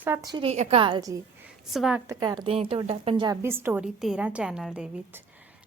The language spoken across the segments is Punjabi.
ਸਤਿ ਸ਼੍ਰੀ ਅਕਾਲ ਜੀ। ਸਵਾਗਤ ਕਰਦੇ ਹਾਂ ਤੁਹਾਡਾ ਪੰਜਾਬੀ ਸਟੋਰੀ 13 ਚੈਨਲ ਦੇ ਵਿੱਚ।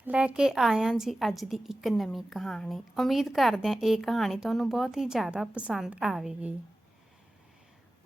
ਲੈ ਕੇ ਆਇਆ ਜੀ ਅੱਜ ਦੀ ਇੱਕ ਨਵੀਂ ਕਹਾਣੀ। ਉਮੀਦ ਕਰਦੇ ਹਾਂ ਇਹ ਕਹਾਣੀ ਤੁਹਾਨੂੰ ਬਹੁਤ ਹੀ ਜ਼ਿਆਦਾ ਪਸੰਦ ਆਵੇਗੀ।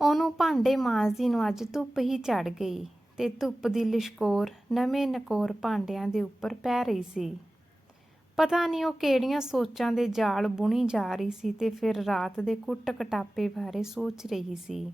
ਉਹਨੂੰ ਭਾਂਡੇ ਮਾਂਜਦੀ ਨੂੰ ਅੱਜ ਧੁੱਪ ਹੀ ਚੜ ਗਈ ਤੇ ਧੁੱਪ ਦੀ ਲਿਸ਼ਕੋਰ ਨਵੇਂ ਨਕੋਰ ਭਾਂਡਿਆਂ ਦੇ ਉੱਪਰ ਪੈ ਰਹੀ ਸੀ। ਪਤਾ ਨਹੀਂ ਉਹ ਕਿਹੜੀਆਂ ਸੋਚਾਂ ਦੇ ਜਾਲ ਬੁਣੀ ਜਾ ਰਹੀ ਸੀ ਤੇ ਫਿਰ ਰਾਤ ਦੇ ਕੁੱਟ ਕਟਾਪੇ ਬਾਰੇ ਸੋਚ ਰਹੀ ਸੀ।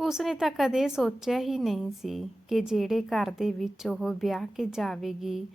ਉਸਨੇ ਤਾਂ ਕਦੇ ਸੋਚਿਆ ਹੀ ਨਹੀਂ ਸੀ ਕਿ ਜਿਹੜੇ ਘਰ ਦੇ ਵਿੱਚ ਉਹ ਵਿਆਹ ਕੇ ਜਾਵੇਗੀ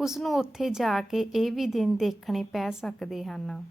ਉਸ ਨੂੰ ਉੱਥੇ ਜਾ ਕੇ ਇਹ ਵੀ ਦਿਨ ਦੇਖਣੇ ਪੈ ਸਕਦੇ ਹਨ।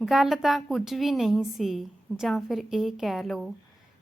ਗੱਲ ਤਾਂ ਕੁਝ ਵੀ ਨਹੀਂ ਸੀ, ਜਾਂ ਫਿਰ ਇਹ ਕਹਿ ਲਓ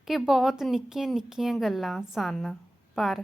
ਕਿ ਬਹੁਤ ਨਿੱਕੀਆਂ ਨਿੱਕੀਆਂ ਗੱਲਾਂ ਸਨ, ਪਰ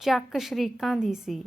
ਚੱਕ ਸ਼ਰੀਕਾਂ ਦੀ ਸੀ।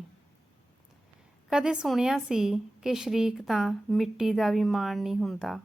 ਕਦੇ ਸੁਣਿਆ ਸੀ ਕਿ ਸ਼ਰੀਕ ਤਾਂ ਮਿੱਟੀ ਦਾ ਵੀ ਮਾਣ ਨਹੀਂ ਹੁੰਦਾ,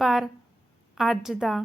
ਪਰ ਅੱਜ ਦਾ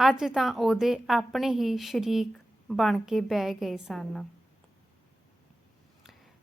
ਅੱਜ ਤਾਂ ਉਹਦੇ ਆਪਣੇ ਹੀ ਸ਼ਰੀਕ ਬਣ ਕੇ ਬਹਿ ਗਏ ਸਨ।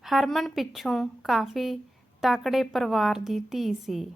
ਹਰਮਨ ਪਿੱਛੋਂ ਕਾਫੀ ਤਾਕੜੇ ਪਰਿਵਾਰ ਦੀ ਧੀ ਸੀ।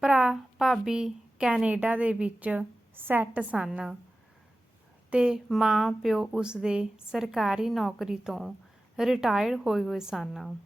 ਭਰਾ ਭਾਬੀ ਕੈਨੇਡਾ ਦੇ ਵਿੱਚ ਸੈੱਟ ਸਨ ਤੇ ਮਾਂ ਪਿਓ ਉਸਦੇ ਸਰਕਾਰੀ ਨੌਕਰੀ ਤੋਂ ਰਿਟਾਇਰ ਹੋਏ ਹੋਏ ਸਨ।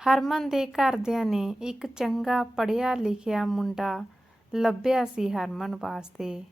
ਹਰਮਨ ਦੇ ਘਰਦਿਆਂ ਨੇ ਇੱਕ ਚੰਗਾ ਪੜ੍ਹਿਆ ਲਿਖਿਆ ਮੁੰਡਾ ਲੱਭਿਆ ਸੀ ਹਰਮਨ ਵਾਸਤੇ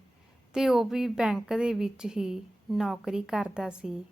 ਤੇ ਉਹ ਵੀ ਬੈਂਕ ਦੇ ਵਿੱਚ ਹੀ ਨੌਕਰੀ ਕਰਦਾ ਸੀ।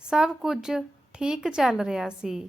ਸਭ ਕੁਝ ਠੀਕ ਚੱਲ ਰਿਹਾ ਸੀ।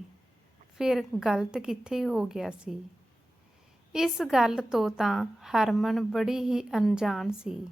ਫਿਰ ਗਲਤ ਕਿੱਥੇ ਹੋ ਗਿਆ ਸੀ? ਇਸ ਗੱਲ ਤੋਂ ਤਾਂ ਹਰਮਨ ਬੜੀ ਹੀ ਅਣਜਾਣ ਸੀ।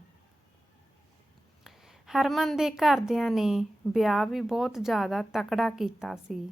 ਹਰਮਨ ਦੇ ਘਰਦਿਆਂ ਨੇ ਵਿਆਹ ਵੀ ਬਹੁਤ ਜ਼ਿਆਦਾ ਤਕੜਾ ਕੀਤਾ ਸੀ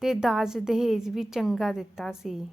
ਤੇ ਦਾਜ ਦਹੇਜ ਵੀ ਚੰਗਾ ਦਿੱਤਾ ਸੀ।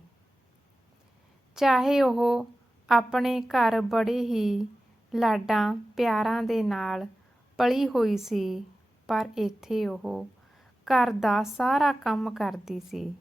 ਚਾਹੇ ਉਹ ਆਪਣੇ ਘਰ ਬੜੇ ਹੀ ਲਾਡਾਂ ਪਿਆਰਾਂ ਦੇ ਨਾਲ ਪਲੀ ਹੋਈ ਸੀ, ਪਰ ਇੱਥੇ ਉਹ ਘਰ ਦਾ ਸਾਰਾ ਕੰਮ ਕਰਦੀ ਸੀ।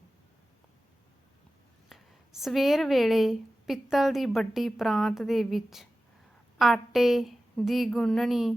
ਸਵੇਰ ਵੇਲੇ ਪਿੱਤਲ ਦੀ ਵੱਡੀ ਪ੍ਰਾਂਤ ਦੇ ਵਿੱਚ ਆਟੇ ਦੀ ਗੁੰਨਣੀ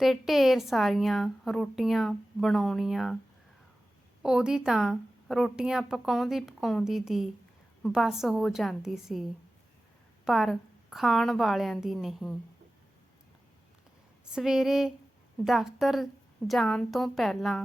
ਤੇ ਢੇਰ ਸਾਰੀਆਂ ਰੋਟੀਆਂ ਬਣਾਉਣੀਆਂ, ਉਹਦੀ ਤਾਂ ਰੋਟੀਆਂ ਪਕਾਉਂਦੀ ਪਕਾਉਂਦੀ ਦੀ ਬੱਸ ਹੋ ਜਾਂਦੀ ਸੀ, ਪਰ ਖਾਣ ਵਾਲਿਆਂ ਦੀ ਨਹੀਂ। ਸਵੇਰੇ ਦਫ਼ਤਰ ਜਾਣ ਤੋਂ ਪਹਿਲਾਂ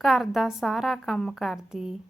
ਘਰ ਦਾ ਸਾਰਾ ਕੰਮ ਕਰਦੀ,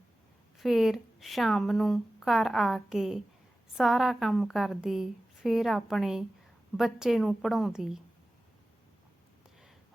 ਫਿਰ ਸ਼ਾਮ ਨੂੰ ਘਰ ਆ ਕੇ ਸਾਰਾ ਕੰਮ ਕਰਦੀ, ਫਿਰ ਆਪਣੇ ਬੱਚੇ ਨੂੰ ਪੜਾਉਂਦੀ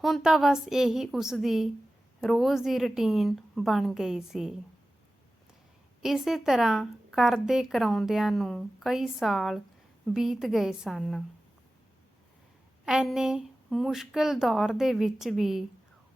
ਹੁਣ ਤਾਂ ਬਸ ਇਹੀ ਉਸ ਦੀ ਰੋਜ਼ ਦੀ ਰੁਟੀਨ ਬਣ ਗਈ ਸੀ। ਇਸੇ ਤਰ੍ਹਾਂ ਕਰਦੇ ਕਰਾਉਂਦਿਆਂ ਨੂੰ ਕਈ ਸਾਲ ਬੀਤ ਗਏ ਸਨ। ਐਨੇ ਮੁਸ਼ਕਲ ਦੌਰ ਦੇ ਵਿੱਚ ਵੀ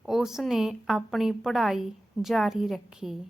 ਉਸਨੇ ਆਪਣੀ ਪੜ੍ਹਾਈ ਜਾਰੀ ਰੱਖੀ।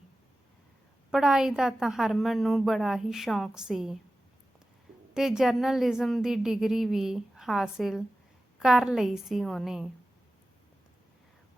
ਪੜ੍ਹਾਈ ਦਾ ਤਾਂ ਹਰਮਨ ਨੂੰ ਬੜਾ ਹੀ ਸ਼ੌਂਕ ਸੀ ਤੇ ਜਰਨਲਿਜ਼ਮ ਦੀ ਡਿਗਰੀ ਵੀ ਹਾਸਿਲ ਕਰ ਲਈ ਸੀ ਉਹਨੇ।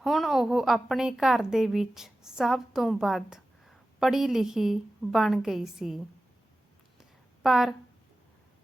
ਹੁਣ ਉਹ ਆਪਣੇ ਘਰ ਦੇ ਵਿੱਚ ਸਭ ਤੋਂ ਵੱਧ ਪੜ੍ਹੀ ਲਿਖੀ ਬਣ ਗਈ ਸੀ। ਪਰ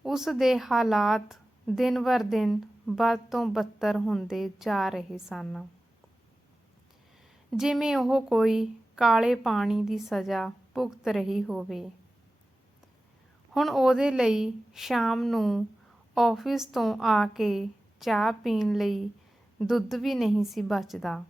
ਉਸ ਦੇ ਹਾਲਾਤ ਦਿਨ ਵਰ ਦਿਨ ਵੱਧ ਤੋਂ ਬੱਤਰ ਹੁੰਦੇ ਜਾ ਰਹੇ ਸਨ। ਜਿਵੇਂ ਉਹ ਕੋਈ ਕਾਲੇ ਪਾਣੀ ਦੀ ਸਜ਼ਾ ਭੁਗਤ ਰਹੀ ਹੋਵੇ। ਹੁਣ ਉਹਦੇ ਲਈ ਸ਼ਾਮ ਨੂੰ ਆਫਿਸ ਤੋਂ ਆ ਕੇ ਚਾਹ ਪੀਣ ਲਈ ਦੁੱਧ ਵੀ ਨਹੀਂ ਸੀ ਬਚਦਾ।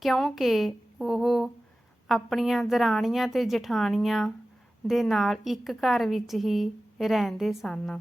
ਕਿਉਂਕਿ ਉਹ ਆਪਣੀਆਂ ਦਰਾਣੀਆਂ ਤੇ ਜਠਾਣੀਆਂ ਦੇ ਨਾਲ ਇੱਕ ਘਰ ਵਿੱਚ ਹੀ ਰਹਿੰਦੇ ਸਨ।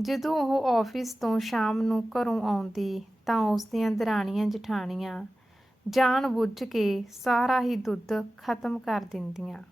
ਜਦੋਂ ਉਹ ਆਫਿਸ ਤੋਂ ਸ਼ਾਮ ਨੂੰ ਘਰੋਂ ਆਉਂਦੀ ਤਾਂ ਉਸ ਦੀਆਂ ਦਰਾਣੀਆਂ ਜਠਾਣੀਆਂ ਜਾਣ ਬੁੱਝ ਕੇ ਸਾਰਾ ਹੀ ਦੁੱਧ ਖਤਮ ਕਰ ਦਿੰਦੀਆਂ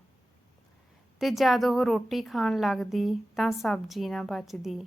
ਤੇ ਜਦ ਉਹ ਰੋਟੀ ਖਾਣ ਲੱਗਦੀ ਤਾਂ ਸਬਜ਼ੀ ਨਾ ਬਚਦੀ।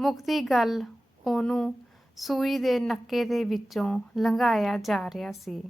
ਮੁਕਤੀ ਗੱਲ ਉਹਨੂੰ ਸੂਈ ਦੇ ਨੱਕੇ ਦੇ ਵਿੱਚੋਂ ਲੰਘਾਇਆ ਜਾ ਰਿਹਾ ਸੀ।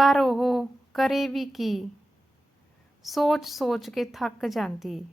ਪਰ ਉਹ ਕਰੇ ਵੀ ਕੀ? ਸੋਚ-ਸੋਚ ਕੇ ਥੱਕ ਜਾਂਦੀ।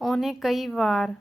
ਉਹਨੇ ਕਈ ਵਾਰ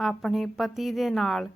ਆਪਣੇ ਪਤੀ ਦੇ ਨਾਲ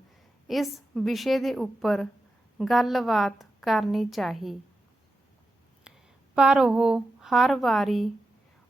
ਇਸ ਵਿਸ਼ੇ ਦੇ ਉੱਪਰ ਗੱਲਬਾਤ ਕਰਨੀ ਚਾਹੀ। ਪਰ ਉਹ ਹਰ ਵਾਰੀ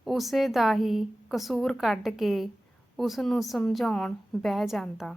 ਉਸੇ ਦਾ ਹੀ ਕਸੂਰ ਕੱਢ ਕੇ ਉਸ ਨੂੰ ਸਮਝਾਉਣ ਬਹਿ ਜਾਂਦਾ।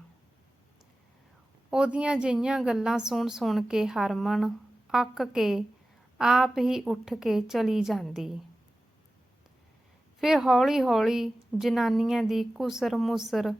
ਉਹਦੀਆਂ ਜਿਹੀਆਂ ਗੱਲਾਂ ਸੁਣ ਸੁਣ ਕੇ ਹਰਮਨ ਅੱਕ ਕੇ ਆਪ ਹੀ ਉੱਠ ਕੇ ਚਲੀ ਜਾਂਦੀ। ਫਿਰ ਹੌਲੀ-ਹੌਲੀ ਜਨਾਨੀਆਂ ਦੀ ਕੁਸਰ-ਮੁਸਰ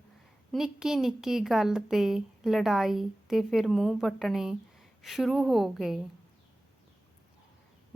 ਨਿੱਕੀ ਨਿੱਕੀ ਗੱਲ ਤੇ ਲੜਾਈ ਤੇ ਫਿਰ ਮੂੰਹ ਵੱਟਣੇ ਸ਼ੁਰੂ ਹੋ ਗਏ।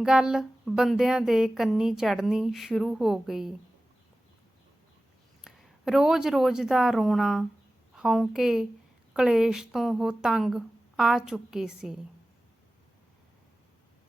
ਗੱਲ ਬੰਦਿਆਂ ਦੇ ਕੰਨੀ ਚੜਨੀ ਸ਼ੁਰੂ ਹੋ ਗਈ। ਰੋਜ਼-ਰੋਜ਼ ਦਾ ਰੋਣਾ ਹੌਂਕੇ ਕਲੇਸ਼ ਤੋਂ ਉਹ ਤੰਗ ਆ ਚੁੱਕੀ ਸੀ।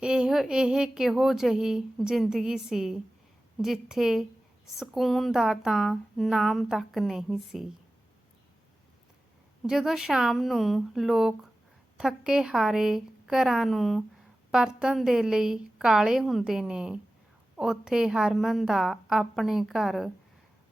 ਇਹ ਇਹ ਕਿਹੋ ਜਿਹੀ ਜ਼ਿੰਦਗੀ ਸੀ ਜਿੱਥੇ ਸਕੂਨ ਦਾ ਤਾਂ ਨਾਮ ਤੱਕ ਨਹੀਂ ਸੀ? ਜਦੋਂ ਸ਼ਾਮ ਨੂੰ ਲੋਕ ਥੱਕੇ ਹਾਰੇ ਘਰਾਂ ਨੂੰ ਪਰਤਣ ਦੇ ਲਈ ਕਾਲੇ ਹੁੰਦੇ ਨੇ, ਉੱਥੇ ਹਰਮਨ ਦਾ ਆਪਣੇ ਘਰ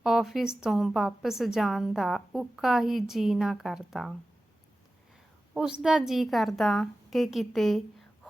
ਆਫਿਸ ਤੋਂ ਵਾਪਸ ਜਾਣ ਦਾ ਉੱਕਾ ਹੀ ਜੀ ਨਾ ਕਰਦਾ। ਉਸ ਦਾ ਜੀ ਕਰਦਾ ਕਿ ਕਿਤੇ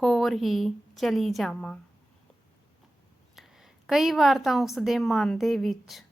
ਹੋਰ ਹੀ ਚਲੀ ਜਾਵਾਂ। ਕਈ ਵਾਰ ਤਾਂ ਉਸ ਦੇ ਮਨ ਦੇ ਵਿੱਚ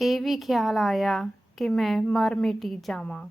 ਇਹ ਵੀ ਖਿਆਲ ਆਇਆ ਕਿ ਮੈਂ ਮਰ ਮਿਟੀ ਜਾਵਾਂ।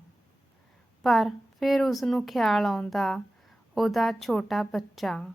ਪਰ ਫਿਰ ਉਸ ਨੂੰ ਖਿਆਲ ਆਉਂਦਾ ਉਹਦਾ ਛੋਟਾ ਬੱਚਾ।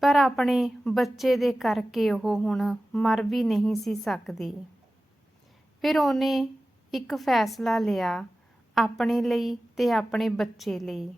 ਪਰ ਆਪਣੇ ਬੱਚੇ ਦੇ ਕਰਕੇ ਉਹ ਹੁਣ ਮਰ ਵੀ ਨਹੀਂ ਸੀ ਸਕਦੀ। ਫਿਰ ਉਹਨੇ ਇੱਕ ਫੈਸਲਾ ਲਿਆ ਆਪਣੇ ਲਈ ਤੇ ਆਪਣੇ ਬੱਚੇ ਲਈ।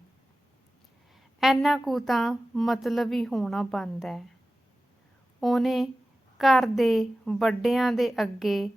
ਐਨਾ ਕੁ ਤਾਂ ਮਤਲਬ ਹੀ ਹੋਣਾ ਬੰਦਾ ਹੈ ਉਹਨੇ ਘਰ ਦੇ ਵੱਡਿਆਂ ਦੇ ਅੱਗੇ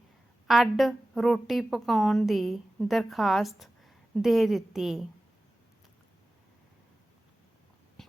ਅੱਡ ਰੋਟੀ ਪਕਾਉਣ ਦੀ ਦਰਖਾਸਤ ਦੇ ਦਿੱਤੀ।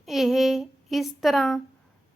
ਇਹ ਇਸ ਤਰ੍ਹਾਂ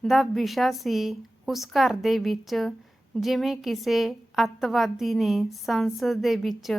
ਦਾ ਵਿਸ਼ਾ ਸੀ ਉਸ ਘਰ ਦੇ ਵਿੱਚ, ਜਿਵੇਂ ਕਿਸੇ ਅੱਤਵਾਦੀ ਨੇ ਸੰਸਦ ਦੇ ਵਿੱਚ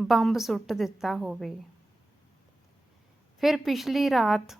ਬੰਬ ਸੁੱਟ ਦਿੱਤਾ ਹੋਵੇ। ਫਿਰ ਪਿਛਲੀ ਰਾਤ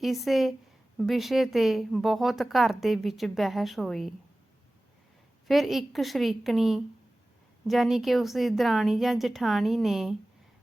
ਇਸੇ ਵਿਸ਼ੇ ਤੇ ਬਹੁਤ ਘਰ ਦੇ ਵਿੱਚ ਬਹਿਸ ਹੋਈ। ਫਿਰ ਇੱਕ ਸ਼ਰੀਕਣੀ ਯਾਨੀ ਕਿ ਉਸ ਦੀ ਦਰਾਣੀ ਜਾਂ ਜਠਾਣੀ ਨੇ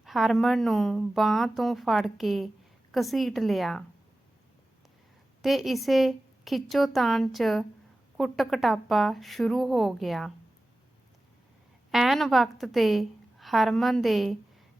ਹਰਮਨ ਨੂੰ ਬਾਹ ਤੋਂ ਫੜ ਕੇ ਕਸੀਟ ਲਿਆ ਤੇ ਇਸੇ ਖਿੱਚੋਤਾਣ 'ਚ ਕੁੱਟ ਕਟਾਪਾ ਸ਼ੁਰੂ ਹੋ ਗਿਆ। ਐਨ ਵਕਤ ਤੇ ਹਰਮਨ ਦੇ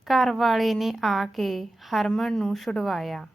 ਘਰ ਵਾਲੇ ਨੇ ਆ ਕੇ ਹਰਮਨ ਨੂੰ ਛੁਡਵਾਇਆ।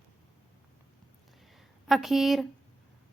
ਅਖੀਰ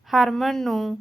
ਹਰਮਨ ਨੂੰ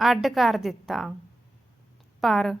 ਅੱਡ ਕਰ ਦਿੱਤਾ, ਪਰ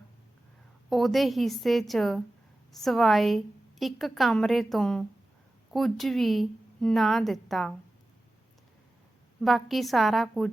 ਉਹਦੇ ਹਿੱਸੇ 'ਚ ਸਵਾਏ ਇੱਕ ਕਮਰੇ ਤੋਂ ਕੁਝ ਵੀ ਨਾ ਦਿੱਤਾ। ਬਾਕੀ ਸਾਰਾ ਕੁਝ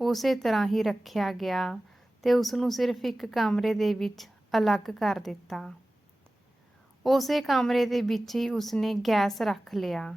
ਉਸੇ ਤਰ੍ਹਾਂ ਹੀ ਰੱਖਿਆ ਗਿਆ ਤੇ ਉਸ ਨੂੰ ਸਿਰਫ ਇੱਕ ਕਮਰੇ ਦੇ ਵਿੱਚ ਅਲੱਗ ਕਰ ਦਿੱਤਾ। ਉਸੇ ਕਮਰੇ ਦੇ ਵਿੱਚ ਹੀ ਉਸਨੇ ਗੈਸ ਰੱਖ ਲਿਆ।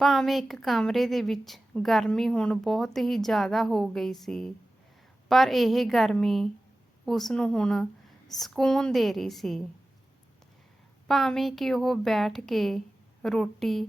ਭਾਵੇਂ ਇੱਕ ਕਮਰੇ ਦੇ ਵਿੱਚ ਗਰਮੀ ਹੁਣ ਬਹੁਤ ਹੀ ਜ਼ਿਆਦਾ ਹੋ ਗਈ ਸੀ, ਪਰ ਇਹ ਗਰਮੀ ਉਸ ਨੂੰ ਹੁਣ ਸਕੂਨ ਦੇ ਰਹੀ ਸੀ। ਭਾਵੇਂ ਕਿ ਉਹ ਬੈਠ ਕੇ ਰੋਟੀ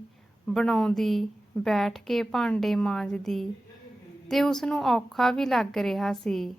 ਬਣਾਉਂਦੀ, ਬੈਠ ਕੇ ਭਾਂਡੇ ਮਾਂਜਦੀ ਤੇ ਉਸ ਨੂੰ ਔਖਾ ਵੀ ਲੱਗ ਰਿਹਾ ਸੀ,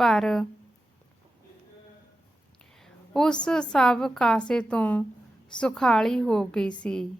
ਪਰ ਉਸ ਸਭ ਕਾਸੇ ਤੋਂ ਸੁਖਾਲੀ ਹੋ ਗਈ ਸੀ,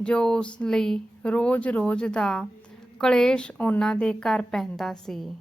ਜੋ ਉਸ ਲਈ ਰੋਜ਼-ਰੋਜ਼ ਦਾ ਕਲੇਸ਼ ਉਹਨਾਂ ਦੇ ਘਰ ਪੈਂਦਾ ਸੀ।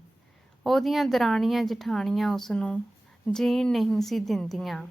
ਉਹਦੀਆਂ ਦਰਾਣੀਆਂ ਜਠਾਣੀਆਂ ਉਸ ਨੂੰ ਜੀਣ ਨਹੀਂ ਸੀ ਦਿੰਦੀਆਂ।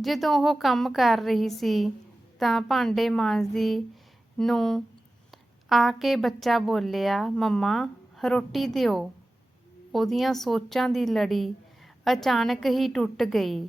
ਜਦੋਂ ਉਹ ਕੰਮ ਕਰ ਰਹੀ ਸੀ, ਤਾਂ ਭਾਂਡੇ ਮਾਂਜਦੀ ਨੂੰ ਆ ਕੇ ਬੱਚਾ ਬੋਲਿਆ, ਮੰਮਾ, ਰੋਟੀ ਦਿਓ। ਉਹਦੀਆਂ ਸੋਚਾਂ ਦੀ ਲੜੀ ਅਚਾਨਕ ਹੀ ਟੁੱਟ ਗਈ।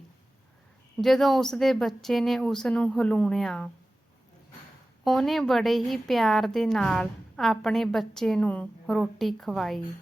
ਜਦੋਂ ਉਸ ਦੇ ਬੱਚੇ ਨੇ ਉਸ ਨੂੰ ਹਲੂਣਿਆ ਉਹਨੇ ਬੜੇ ਹੀ ਪਿਆਰ ਦੇ ਨਾਲ ਆਪਣੇ ਬੱਚੇ ਨੂੰ ਰੋਟੀ ਖਵਾਈ।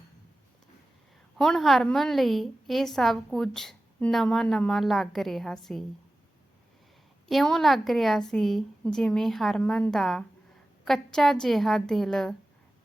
ਹੁਣ ਹਰਮਨ ਲਈ ਇਹ ਸਭ ਕੁਝ ਨਵਾਂ-ਨਵਾਂ ਲੱਗ ਰਿਹਾ ਸੀ। ਇਉਂ ਲੱਗ ਰਿਹਾ ਸੀ ਜਿਵੇਂ ਹਰਮਨ ਦਾ ਕੱਚਾ ਜਿਹਾ ਦਿਲ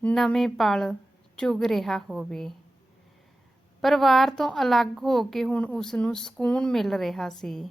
ਨਵੇਂ ਪਲ ਚੁਗ ਰਿਹਾ ਹੋਵੇ। ਪਰਿਵਾਰ ਤੋਂ ਅਲੱਗ ਹੋ ਕੇ ਹੁਣ ਉਸ ਨੂੰ ਸਕੂਨ ਮਿਲ ਰਿਹਾ ਸੀ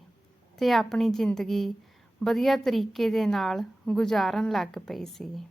ਤੇ ਆਪਣੀ ਜ਼ਿੰਦਗੀ ਵਧੀਆ ਤਰੀਕੇ ਦੇ ਨਾਲ ਗੁਜ਼ਾਰਨ ਲੱਗ ਪਈ ਸੀ।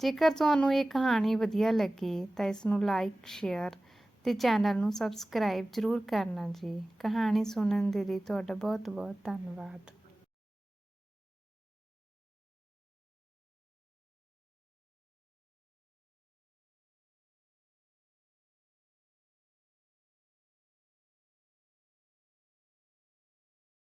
ਜੇਕਰ ਤੁਹਾਨੂੰ ਇਹ ਕਹਾਣੀ ਵਧੀਆ ਲੱਗੀ ਤਾਂ ਇਸ ਨੂੰ ਲਾਈਕ ਸ਼ੇਅਰ ਤੇ ਚੈਨਲ ਨੂੰ ਸਬਸਕ੍ਰਾਈਬ ਜ਼ਰੂਰ ਕਰਨਾ ਜੀ। ਕਹਾਣੀ ਸੁਣਨ ਦੇ ਲਈ ਤੁਹਾਡਾ ਬਹੁਤ ਬਹੁਤ ਧੰਨਵਾਦ।